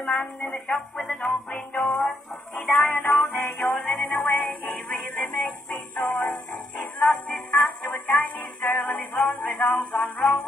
man in a shop with an old green door. He dying all day, you're living away. He really makes me sore. He's lost his heart to a Chinese girl and his laundry's all gone wrong.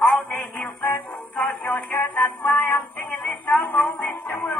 All day he'll flirt, toss your shirt. That's why I'm singing this song, oh Mr. Wu.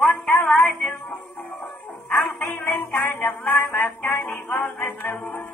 What shall I do? I'm feeling kind of Limehouse Chinese laundry blues.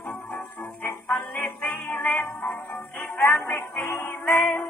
This funny feeling keeps round me feeling.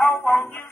Oh, won't you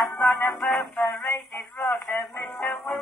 Has got a perforated rudder, Mr. Wu.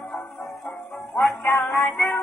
What shall I do?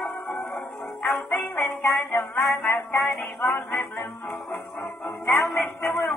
I'm feeling kind of Limehouse Chinese laundry blues. Now, Mr. Wu,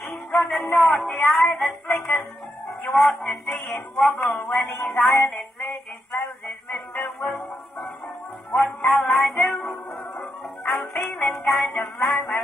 he's got a naughty eye that flickers. You ought to see it wobble when he's ironing ladies' blouses, Mr. Wu. What shall I do? I'm feeling kind of lime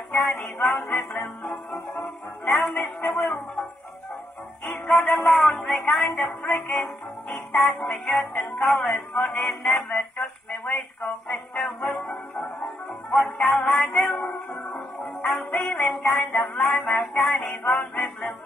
kind of flicking. He tied my shirt and collars, but he never touched my waistcoat, Mr. Wilson, What shall I do? I'm feeling kind of lime, I've Chinese laundry blue.